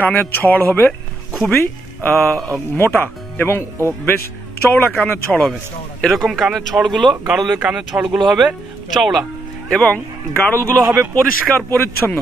কানের ছড় হবে খুবই মোটা এবং বেশ চওড়া কানের ছড় হবে। এরকম কানের ছড়গুলো গাড়লের কানের ছড়গুলো হবে চওড়া এবং গাড়লগুলো হবে পরিষ্কার পরিচ্ছন্ন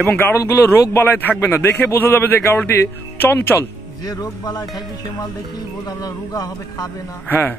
এবং গাড়লগুলো রোগ বালায় থাকবে না। দেখে বোঝা যাবে যে গাড়লটি চঞ্চল। যে রোগ বালায় থাকবে সে মাল দেখি বোঝা রোগা হবে খাবে না। হ্যাঁ।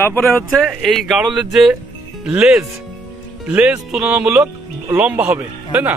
তারপরে হচ্ছে এই গাড়লের যে লেজ লেজ তুলনামূলক লম্বা হবে তাই না?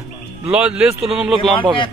লেজ তুলনামূলক লম্বা হবে।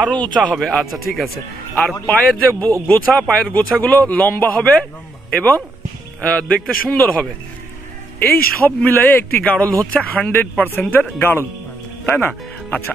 আরও উঁচা হবে আচ্ছা ঠিক আছে। আর পায়ের যে গোছা পায়ের গোছাগুলো লম্বা হবে এবং দেখতে সুন্দর হবে। এই সব মিলিয়ে একটি গাড়ল হচ্ছে হান্ড্রেড পার্সেন্টের গাড়ল তাই না? আচ্ছা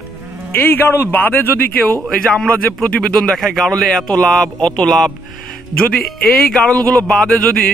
এই গাড়ল বাদে যদি কেউ এই যে আমরা যে প্রতিবেদন দেখাই গাড়লে এত লাভ অত লাভ যদি এই গাড়লগুলো বাদে যদি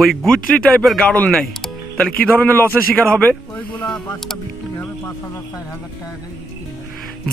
ওই গুচরি টাইপের গাড়ল নেয় তাহলে কি ধরনের লসের শিকার হবে?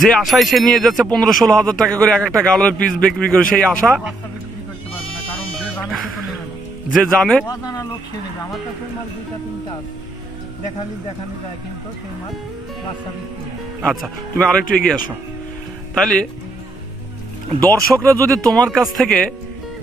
যে আশায় সে নিয়ে যাচ্ছে পনেরো ষোলো হাজার টাকা করে এক একটা গাড়লের পিস বিক্রি করে, সেই আশা যে জানে। আচ্ছা তুমি আরেকটু এগিয়ে আসো। তাহলে দর্শকরা যদি তোমার কাছ থেকে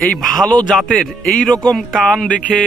এই ভালো জাতের এই রকম কান দেখে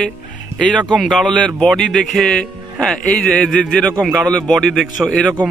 এই রকম গাড়লের বডি দেখে হ্যাঁ এই যে যে যেরকম গাড়লের বডি দেখছ এরকম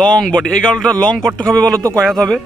লং বডি এই গাড়লটা লং করতে হবে বলো তো কয় হাত হবে?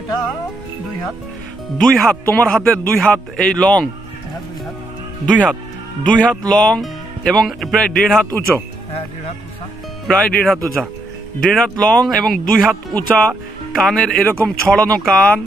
এটা দুই হাত। হাত তোমার হাতের দুই হাত এই লং হ্যাঁ দুই হাত। দুই হাত। লং এবং প্রায় দেড় হাত উঁচু। হ্যাঁ দেড় হাত উঁচা। প্রায় দেড় হাত উঁচা। দেড় হাত লং এবং দুই হাত উঁচা কানের এরকম ছড়ানো কান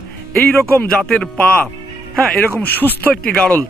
এই রকম জাতের পা। হ্যাঁ এরকম সুস্থ একটি গাড়ল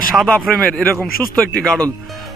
সাদা ফ্রেমের এরকম সুস্থ একটি গাড়ল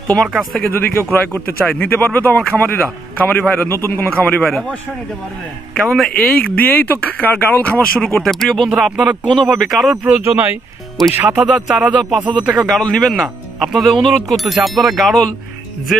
তোমার কাছ থেকে যদি কেউ ক্রয় করতে চায় নিতে পারবে তো আমার খামারিরা? খামারি ভাইরা নতুন কোনো খামারি ভাইরা? কেননা এই দিয়েই তো গাড়ল খামার শুরু করতে। প্রিয় বন্ধুরা আপনারা কোনোভাবে কারোর প্রয়োজনায় ওই সাত হাজার চার হাজার পাঁচ হাজার টাকা গাড়ল নেবেন না। আপনাদের অনুরোধ করতেছি আপনারা গাড়ল যে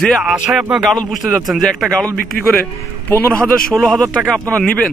যে আশায় আপনার গাড়ল পুষতে যাচ্ছেন যে একটা গাড়ল বিক্রি করে পনেরো হাজার ষোলো হাজার টাকা আপনারা নেবেন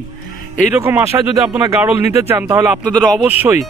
এইরকম আশায় যদি আপনারা গাড়ল নিতে চান তাহলে আপনাদের অবশ্যই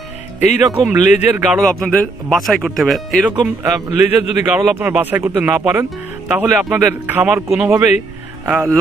এই রকম লেজের গাড়ল আপনাদের বাছাই করতে হবে। এরকম লেজের যদি গাড়ল আপনারা বাছাই করতে না পারেন, তাহলে আপনাদের খামার কোনোভাবেই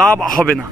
লাভ হবে না।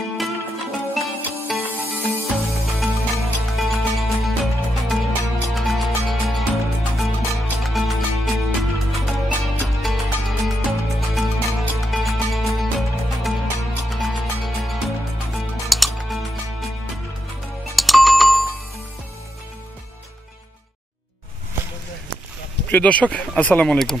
প্রিয় দর্শক, আসসালামু আলাইকুম।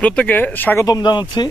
প্রত্যেকে স্বাগতম জানাচ্ছি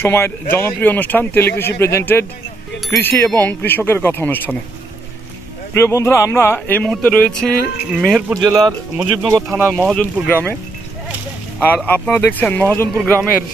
সময়ের জনপ্রিয় অনুষ্ঠান টেলিকৃষি প্রেজেন্টেড কৃষি এবং কৃষকের কথা অনুষ্ঠানে। প্রিয় বন্ধুরা, আমরা এই মুহূর্তে রয়েছি মেহেরপুর জেলার মুজিবনগর থানার মহাজনপুর গ্রামে। আর আপনারা দেখছেন মহাজনপুর গ্রামের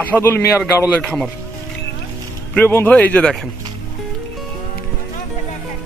আসাদুল মিয়ার গাড়লের খামার। প্রিয় বন্ধুরা, এই যে দেখেন,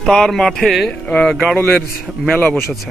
তার মাঠে গাড়লের মেলা বসেছে।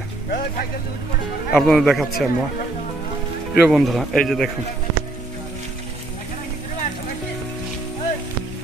আপনাদের দেখাচ্ছি আমরা। প্রিয় বন্ধুরা, এই যে দেখুন।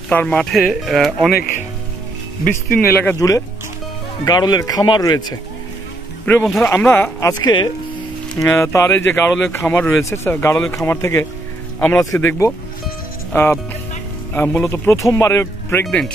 তার মাঠে অনেক বিস্তীর্ণ এলাকা জুড়ে গাড়লের খামার রয়েছে। প্রিয় বন্ধুরা, আমরা আজকে তার এই যে গাড়লের খামার রয়েছে গাড়লের খামার থেকে আমরা আজকে দেখব মূলত প্রথমবারের প্রেগনেন্ট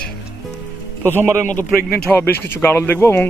প্রথমবারের মতো প্রেগনেন্ট হওয়া বেশ কিছু গাড়ল দেখব এবং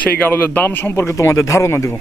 সেই গাড়লের দাম সম্পর্কে তোমাদের ধারণা দেবো।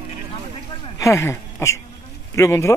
হ্যাঁ হ্যাঁ আসো। প্রিয় বন্ধুরা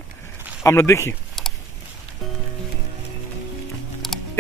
আমরা দেখি।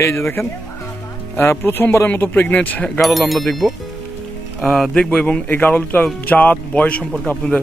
এই যে দেখেন প্রথমবারের মতো প্রেগনেন্ট গাড়ল আমরা দেখব। দেখব এবং এই গাড়লটার জাত বয়স সম্পর্কে আপনাদের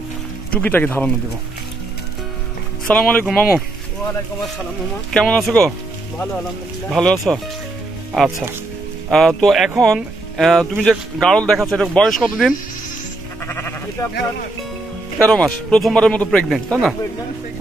টুকিটাকি ধারণা দেব। সালাম আলাইকুম মামু। কেমন আছো গো? ভালো আছো? আচ্ছা। তো এখন তুমি যে গাড়ল দেখাচ্ছ এটা বয়স কতদিন? তেরো মাস, প্রথমবারের মতো প্রেগনেন্ট তাই না?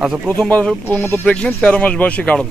আচ্ছা প্রথমবারের মতো প্রেগনেন্ট তেরো মাস বয়সী গাড়ল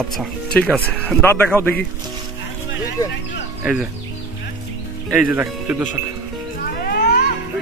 আচ্ছা ঠিক আছে। দাঁত দেখাও দেখি। এই যে এই যে দেখ প্রিয় দর্শক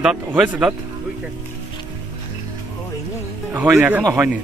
দাঁত, হয়েছে দাঁত? হয়নি, এখনও হয়নি।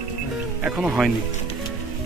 এখনও হয়নি।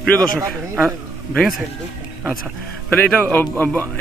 প্রিয় দর্শক ভেঙেছে? আচ্ছা তাহলে এটা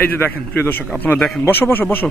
এই যে দেখেন, প্রিয় দর্শক, আপনারা দেখেন। বসো বসো বসো।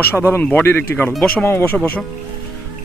অসাধারণ বডির একটি কারণ বসো মামা, বসো বসো।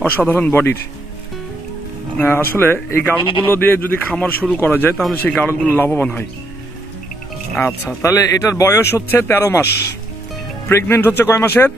অসাধারণ বডির। আসলে এই গাড়লগুলো দিয়ে যদি খামার শুরু করা যায়, তাহলে সেই গাড়লগুলো লাভবান হয়। আচ্ছা তাহলে এটার বয়স হচ্ছে তেরো মাস। প্রেগনেন্ট হচ্ছে কয় মাসের?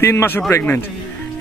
তিন মাসে প্রেগনেন্ট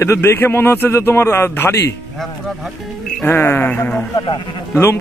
এটা দেখে মনে হচ্ছে যে তোমার ধাড়ি। হ্যাঁ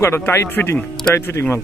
কাটা। টাইট ফিটিং টাইট ফিটিং মাল।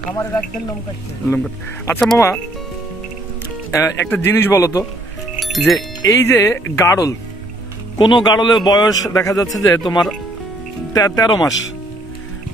আচ্ছা মামা একটা জিনিস বলো তো, যে এই যে গাড়ল কোন গাড়লের বয়স দেখা যাচ্ছে যে তোমার তেরো মাস।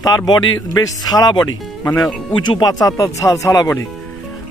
তার বডি বেশ ছাড়া বডি মানে উঁচু পাচা তার ছাড়া বডি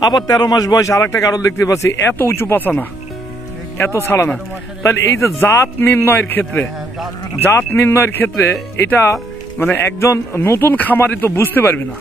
আবার তেরো মাস বয়স আর একটা গাড়ল দেখতে পাচ্ছি, এত উঁচু পাচা না, এত ছাড়া না। তাহলে এই যে জাত নির্ণয়ের ক্ষেত্রে, জাত নির্ণয়ের ক্ষেত্রে এটা মানে একজন নতুন খামারি তো বুঝতে পারবে না।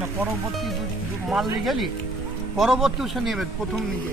না, পরবর্তী মাল নিয়ে গেলি? সে নেবে প্রথম নিজে।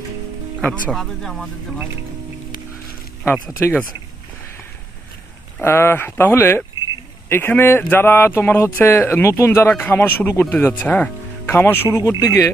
আচ্ছা। পাবে যে আমাদের যে ভাই আচ্ছা ঠিক আছে। তাহলে এখানে যারা তোমার হচ্ছে নতুন যারা খামার শুরু করতে যাচ্ছে হ্যাঁ? খামার শুরু করতে গিয়ে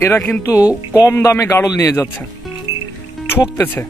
এরা কিন্তু কম দামে গাড়ল নিয়ে যাচ্ছে ঠকতেছে।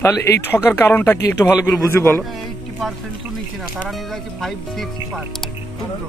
তাহলে এই ঠকার কারণটা কি একটু ভালো করে বুঝি বলো? এইটটি পার্সেন্ট তো নিচ্ছি না। তারা নিয়ে যাচ্ছে ফাইভ সিক্স পার্সেন্ট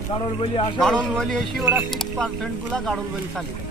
গাড়ল বলি গাড়ল বলি এসে ওরা সিক্স পার্সেন্টগুলা গাড়ল বলি চালিয়ে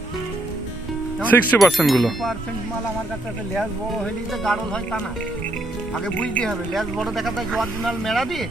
সিক্সটি পার্সেন্টগুলো? পার্সেন্ট মাল আমার কাছে আছে লেজ বড় হইলে যে গাড়ল হয় তা না। আগে বুঝতে হবে লেজ বড় দেখা যায় অরিজিনাল মেড়া দিয়ে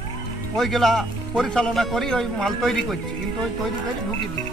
ওইগুলা পরিচালনা করি ওই মাল তৈরি করছি কিন্তু ওই তৈরি করে ঢুকি দিই।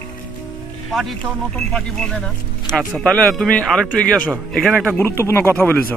পার্টি তো নতুন পার্টি বোঝে না। আচ্ছা তাহলে তুমি আরেকটু এগিয়ে আসো। এখানে একটা গুরুত্বপূর্ণ কথা বলেছ।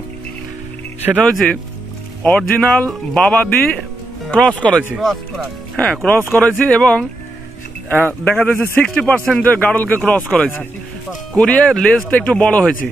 সেটা হচ্ছে অরিজিনাল বাবাদি ক্রস করাইছি। হ্যাঁ ক্রস করাইছি এবং দেখা যাচ্ছে সিক্সটি পার্সেন্টের গাড়লকে ক্রস করাইছি। করিয়ে লেজটা একটু বড় হয়েছে।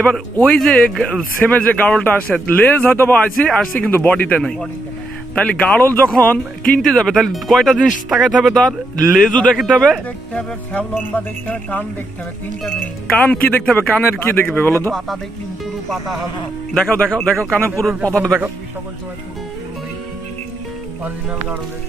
এবার ওই যে সেমে যে গাড়লটা আসে লেজ হয়তো বা আসছে আসছে কিন্তু বডিতে নাই। তাহলে গাড়ল যখন কিনতে যাবে তাহলে কয়টা জিনিস তাকাইতে হবে তার? লেজও দেখতে হবে। দেখতে হবে কান কি দেখতে হবে কানের কি দেখবে বলো তো? দেখাও দেখাও দেখাও কানের পুরো পাতাটা দেখাও। অরিজিনাল গাড়লের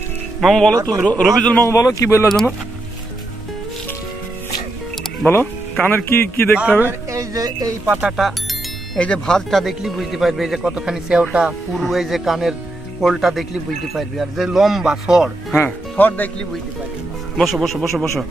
মামা বলো তুমি রবিজুল মামা বলো কি বলল জানো? বলো কানের কি কি দেখতে হবে? এই যে এই পাতাটা এই যে ভাতটা দেখলি বুঝতে পারবি এই যে কতখানি সেওটা পুরো এই যে কানের কোলটা দেখলি বুঝতে পারবি আর যে লম্বা সর হ্যাঁ। সর দেখলি বুঝতে পারবি। বসো বসো বসো বসো।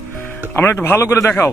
আমরা একটু ভালো করে দেখাও।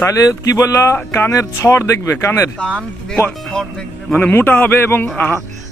তাহলে কি বললা কানের ছড় দেখবে কানের? মানে মোটা হবে এবং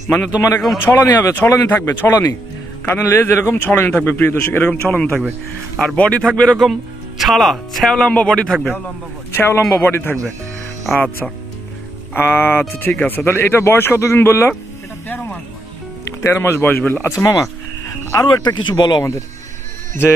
মানে তোমার এরকম ছড়ানি হবে ছড়ানি থাকবে ছড়ানি। কানের লেজ এরকম ছড়ানি থাকবে প্রিয় দর্শক এরকম ছড়ানি থাকবে। আর বডি থাকবে এরকম ছাড়া ছ্যাও লম্বা বডি থাকবে। সেও লম্বা বডি ছ্যাও লম্বা বডি থাকবে। আচ্ছা আচ্ছা ঠিক আছে। তাহলে এটা বয়স কতদিন বললা? তেরো মাস বয়স। তেরো মাস বয়স বললা। আচ্ছা মামা আরও একটা কিছু বলো আমাদের। যে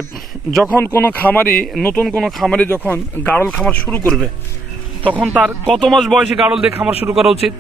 যখন কোনো খামারি নতুন কোনো খামারি যখন গাড়ল খামার শুরু করবে তখন তার কত মাস বয়সে গাড়ল দিয়ে খামার শুরু করা উচিত?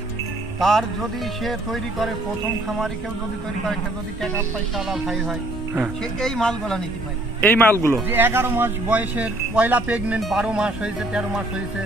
তার যদি সে তৈরি করে প্রথম খামারি কেউ যদি তৈরি করে কেউ যদি টাকা পয়সা আলা ভাই হয় হ্যাঁ। সে এই মালগুলা নিতে পারে। এই মালগুলো? যে এগারো মাস বয়সের পয়লা প্রেগনেন্ট বারো মাস হয়েছে তেরো মাস হয়েছে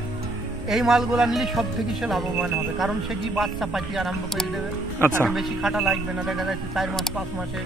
এই মালগুলা নিলে সব থেকে সে লাভবান হবে কারণ সে কি বাচ্চা পাটি আরম্ভ করে দেবে? আচ্ছা। বেশি খাটা লাগবে না দেখা যাচ্ছে চার মাস পাঁচ মাসে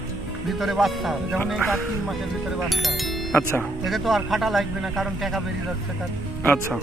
ভিতরে বাচ্চা হবে যেমন এই তার তিন মাসের ভিতরে বাচ্চা হবে। আচ্ছা। একে তো আর খাটা লাগবে না কারণ টাকা বেরিয়ে যাচ্ছে তার। আচ্ছা।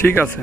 ঠিক আছে।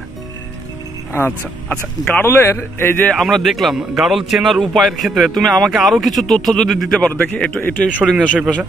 আচ্ছা আচ্ছা গাড়লের এই যে আমরা দেখলাম গাড়ল চেনার উপায়ের ক্ষেত্রে তুমি আমাকে আরও কিছু তথ্য যদি দিতে পারো দেখি একটু একটু সরিয়ে নিয়ে আসো এই পাশে।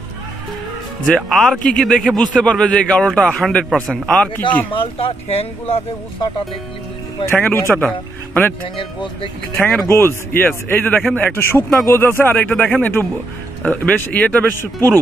যে আর কি কি দেখে বুঝতে পারবে যে গাড়লটা হান্ড্রেড পার্সেন্ট? আর কি কি? ঠ্যাঙের উঁচাটা। মানে ঠ্যাঙের গোজ ইয়েস এই যে দেখেন একটা শুকনা গোজ আছে আর এটা দেখেন একটু বেশ ইয়েটা বেশ পুরু।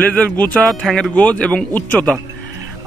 লেজের গোচা ঠ্যাঙের গোজ এবং উচ্চতা।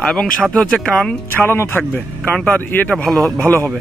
এবং সাথে হচ্ছে কান ছাড়ানো থাকবে। কানটার ইয়েটা ভালো ভালো হবে।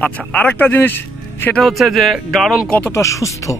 আচ্ছা আরেকটা জিনিস, সেটা হচ্ছে যে গাড়ল কতটা সুস্থ।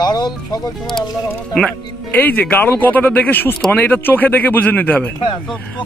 গাড়ল সকল সময় আল্লাহ না এই যে গাড়ল কতটা দেখে সুস্থ মানে এটা চোখে দেখে বুঝে নিতে হবে। হ্যাঁ,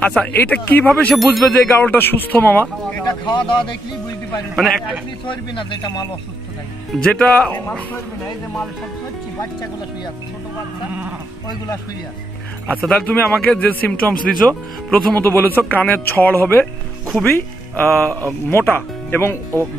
আচ্ছা এটা কীভাবে সে বুঝবে যে গাড়লটা সুস্থ মামা? এটা খাওয়া দাওয়া দেখলি বুঝতে পারবি। মানে না যেটা মাল অসুস্থ আচ্ছা তাহলে তুমি আমাকে যে সিমটমস দিছো প্রথমত বলেছ কানের ছড় হবে খুবই মোটা এবং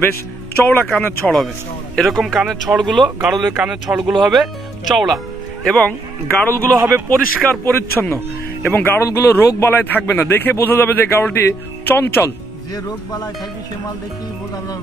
বেশ চওড়া কানের ছড় হবে। এরকম কানের ছড়গুলো গাড়লের কানের ছড়গুলো হবে চওড়া। এবং গাড়লগুলো হবে পরিষ্কার পরিচ্ছন্ন। এবং গাড়লগুলো রোগ বালায় থাকবে না। দেখে বোঝা যাবে যে গাড়লটি চঞ্চল। যে রোগ বালায় থাকবে সে মাল যায়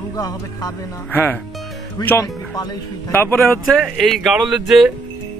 রুগা হবে খাবে না। হ্যাঁ। তারপরে হচ্ছে এই গাড়লের যে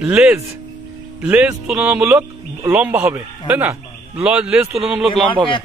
লেজ লেজ তুলনামূলক লম্বা হবে তাই না? ল- লেজ তুলনামূলক লম্বা হবে।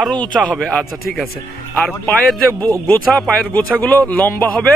আরও উঁচা হবে আচ্ছা ঠিক আছে। আর পায়ের যে গোছা পায়ের গোছাগুলো লম্বা হবে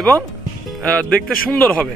এবং দেখতে সুন্দর হবে।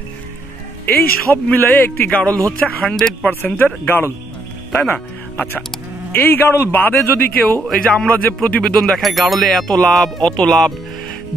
এই সব মিলাই একটি গাড়ল হচ্ছে হান্ড্রেড পার্সেন্টের গাড়ল তাই না? আচ্ছা এই গাড়ল বাদে যদি কেউ এই যে আমরা যে প্রতিবেদন দেখাই গাড়লে এত লাভ অত লাভ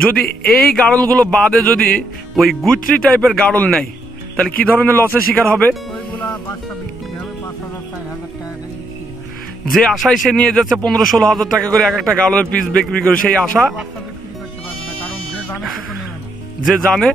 যদি এই গাড়লগুলো বাদে যদি ওই গুটরি টাইপের গাড়ল নেয় তাহলে কি ধরনের লসের শিকার হবে? যে আশায় সে নিয়ে যাচ্ছে পনেরো ষোলো হাজার টাকা করে এক একটা গাড়লের পিস বিক্রি করে, সেই আশা যে জানে।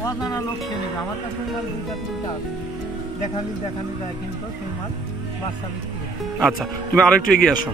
আচ্ছা তুমি আরেকটু এগিয়ে আসো।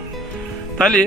তাহলে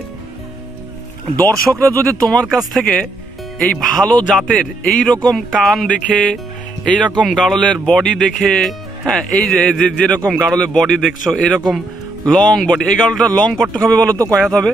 দর্শকরা যদি তোমার কাছ থেকে এই ভালো জাতের এই রকম কান দেখে এই রকম গাড়লের বডি দেখে হ্যাঁ এই যে যে যেরকম গাড়লের বডি দেখছ এরকম লং বডি এই গাড়লটা লং করতে হবে বলো তো কয় হাত হবে?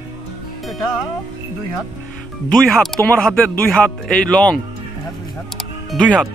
এটা দুই হাত। দুই হাত তোমার হাতে দুই হাত এই লং দুই হাত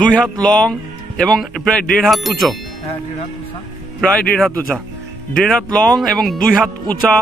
দুই হাত। লং এবং প্রায় দেড় হাত উঁচু। হ্যাঁ দেড় হাত উঁচা। প্রায় দেড় হাত উঁচা। দেড় হাত লং এবং দুই হাত উঁচা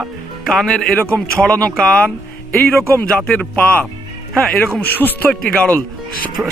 কানের এরকম ছড়ানো কান এই রকম জাতের পা। হ্যাঁ এরকম সুস্থ একটি গাড়ল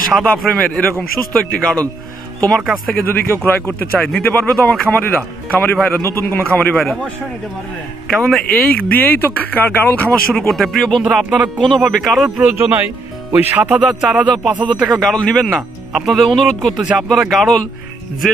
সাদা ফ্রেমের এরকম সুস্থ একটি গাড়ল তোমার কাছ থেকে যদি কেউ ক্রয় করতে চায় নিতে পারবে তো আমার খামারিরা? খামারি ভাইরা নতুন কোনো খামারি ভাইরা? কেননা এই দিয়েই তো গাড়ল খামার শুরু করতে। প্রিয় বন্ধুরা আপনারা কোনোভাবে কারোর প্রয়োজনায় ওই সাত হাজার চার হাজার পাঁচ হাজার টাকা গাড়ল নেবেন না। আপনাদের অনুরোধ করতেছি আপনারা গাড়ল যে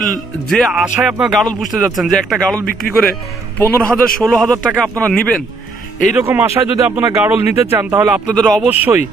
যে আশায় আপনারা গাড়ল পুষতে যাচ্ছেন যে একটা গাড়ল বিক্রি করে পনেরো হাজার ষোলো হাজার টাকা আপনারা নেবেন এইরকম আশায় যদি আপনারা গাড়ল নিতে চান তাহলে আপনাদের অবশ্যই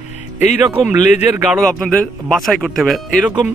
এই রকম লেজের গাড়ল আপনাদের বাছাই করতে হবে। এরকম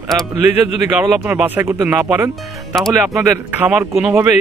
লেজের যদি গাড়ল আপনারা বাছাই করতে না পারেন, তাহলে আপনাদের খামার কোনোভাবেই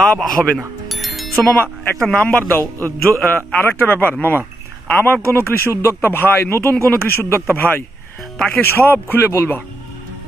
লাভ হবে না। সো মামা, একটা নাম্বার দাও। আর একটা ব্যাপার, মামা। আমার কোনো কৃষি উদ্যোক্তা ভাই, নতুন কোনো কৃষি উদ্যোক্তা ভাই, তাকে সব খুলে বলবা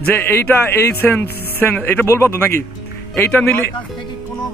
যে এইটা এই সেন সেন, এটা বলবা তো নাকি? এইটা নিলে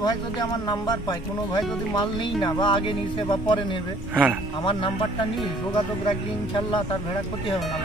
ভাই যদি আমার নাম্বার পায় কোনো ভাই যদি মাল নেই না বা আগে নিছে বা পরে নেবে হ্যাঁ। আমার নাম্বারটা নিয়ে যোগাযোগ রাখলে ইনশাল্লাহ তার ভেড়া ক্ষতি হবে না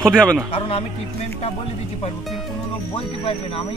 ক্ষতি হবে না? কারণ আমি ট্রিটমেন্টটা বলে দিতে পারব কিন্তু কোনো লোক বলতে পারবে না। আমি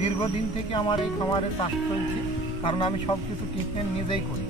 দীর্ঘদিন থেকে আমার এই খামারে চাষ চলছে কারণ আমি সব কিছু ট্রিটমেন্ট নিজেই করি।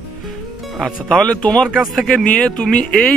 আচ্ছা তাহলে তোমার কাছ থেকে নিয়ে তুমি এই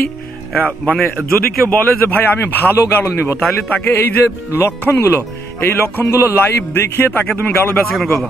মানে যদি কেউ বলে যে ভাই আমি ভালো গাড়ল নিব তাহলে তাকে এই যে লক্ষণগুলো এই লক্ষণগুলো লাইভ দেখিয়ে তাকে তুমি গাড়ল বেচা কেন করবা।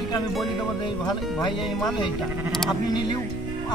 দেবো আমি বলি যে এই ভাই, এই মাল এইটা। আপনি নিলেও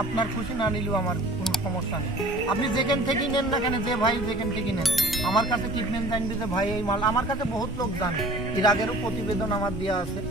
আপনার খুশি, না নিলেও আমার কোনো সমস্যা নেই। আপনি যেখান থেকেই নেন না কেন, যে ভাই যেখান থেকে নেন, আমার কাছে ট্রিটমেন্ট জানবে যে ভাই এই মাল। আমার কাছে বহুত লোক জানে। এর আগেরও প্রতিবেদন আমার দেওয়া আছে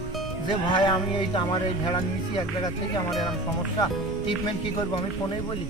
যে, ভাই, আমি এইটা আমার এই ভেড়া নিয়েছি এক জায়গা থেকে, আমার এরকম সমস্যা। ট্রিটমেন্ট কী করব? আমি ফোনেই বলি।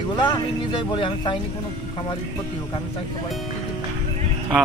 এগুলো আমি নিজেই বলি। আমি চাইনি কোনো খামারির ক্ষতি হোক। আমি চাই সবাই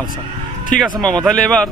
আচ্ছা। ঠিক আছে মামা, তাহলে এবার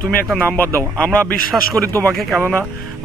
তুমি একটা নাম্বার দাও। আমরা বিশ্বাস করি তোমাকে, কেননা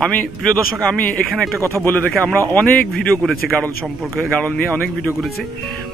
আমি, প্রিয় দর্শক, আমি এখানে একটা কথা বলে রেখে আমরা অনেক ভিডিও করেছি গাড়ল সম্পর্কে গাড়ল নিয়ে অনেক ভিডিও করেছি।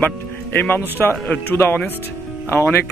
বাট এই মানুষটা টু দ্য অনেস্ট অনেক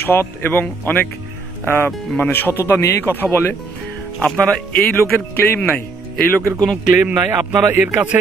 সৎ এবং অনেক মানে সততা নিয়েই কথা বলে। আপনারা এই লোকের ক্লেম নাই, এই লোকের কোনো ক্লেম নাই। আপনারা এর কাছে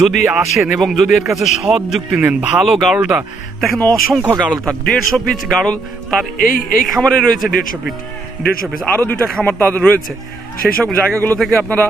যদি আসেন এবং যদি এর কাছে সৎ যুক্তি নেন, ভালো গাড়লটা দেখেন অসংখ্য গাড়ল তার, দেড়শো পিচ গাড়ল তার এই এই খামারে রয়েছে দেড়শো পিস দেড়শো পিস আরও দুইটা খামার তাদের রয়েছে। সেই সব জায়গাগুলো থেকে আপনারা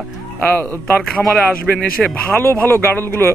তার খামারে আসবেন এসে ভালো ভালো গাড়লগুলো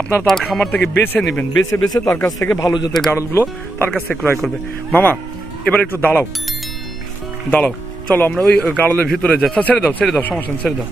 আপনারা তার খামার থেকে বেছে নেবেন। বেছে বেছে তার কাছ থেকে ভালো জাতের গাড়লগুলো তার কাছ থেকে ক্রয় করবে। মামা এবার একটু দাঁড়াও। দাঁড়াও। চলো আমরা ওই গাড়লের ভিতরে যাই আচ্ছা, ছেড়ে দাও ছেড়ে দাও সমস্যা ছেড়ে দাও।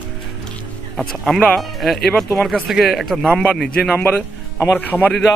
আচ্ছা আমরা এবার তোমার কাছ থেকে একটা নাম্বার নিই। যে নাম্বারে আমার খামারিরা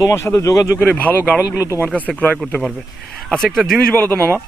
তোমার সাথে যোগাযোগ করে ভালো গাড়লগুলো তোমার কাছ থেকে ক্রয় করতে পারবে। আচ্ছা একটা জিনিস বলো তো মামা।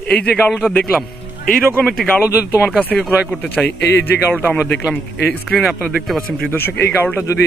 এই যে গাড়লটা দেখলাম এই রকম একটি গাড়ল যদি তোমার কাছ থেকে ক্রয় করতে চাই এই যে গাড়লটা আমরা দেখলাম এই স্ক্রিনে আপনারা দেখতে পাচ্ছেন প্রিয় দর্শক এই গাড়লটা যদি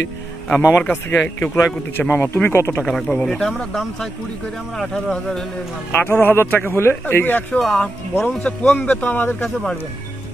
মামার কাছ থেকে কেউ ক্রয় করতে চায় মামা তুমি কত টাকা রাখবা বলো এটা আমরা দাম চাই কুড়ি করে আমরা আঠারো হাজার হলে মাল আঠারো হাজার টাকা হলে এই একশো বরং সে কমবে তো আমাদের কাছে বাড়বে।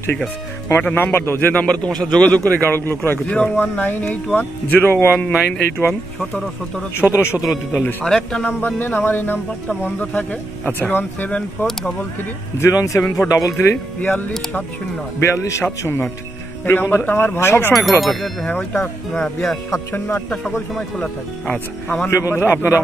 ঠিক আছে। আমার একটা নাম্বার দাও যে নাম্বারে তোমার সাথে যোগাযোগ করে গাড়লগুলো ক্রয় করতে zero one nine eight one. Zero one nine eight one. সতেরো সতেরো সতেরো সতেরো তেতাল্লিশ। আর একটা নাম্বার নেন আমার এই নাম্বারটা বন্ধ থাকে। আচ্ছা। Zero one seven four double three. Zero one seven four double three. বিয়াল্লিশ সাত শূন্য বিয়াল্লিশ সাত শূন্য আট সবসময় খোলা থাকে। হ্যাঁ ওইটা শূন্য আটটা সকল সময় খোলা থাকে। আচ্ছা। আমার প্রিয় বন্ধুরা আপনারা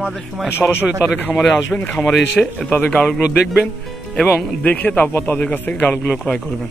সরাসরি তাদের খামারে আসবেন খামারে এসে তাদের গাড়লগুলো দেখবেন এবং দেখে তারপর তাদের কাছ থেকে গাড়লগুলো ক্রয় করবেন।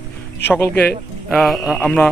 সকলকে আমরা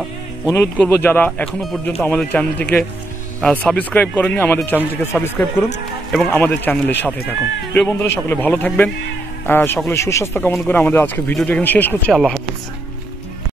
অনুরোধ করব যারা এখনও পর্যন্ত আমাদের চ্যানেলটিকে সাবস্ক্রাইব করেননি, আমাদের চ্যানেলটিকে সাবস্ক্রাইব করুন এবং আমাদের চ্যানেলের সাথে থাকুন। প্রিয় বন্ধুরা, সকলে ভালো থাকবেন। সকলে সুস্বাস্থ্য কামনা করে আমাদের আজকে ভিডিওটি এখানে শেষ করছি। আল্লাহ হাফিজ।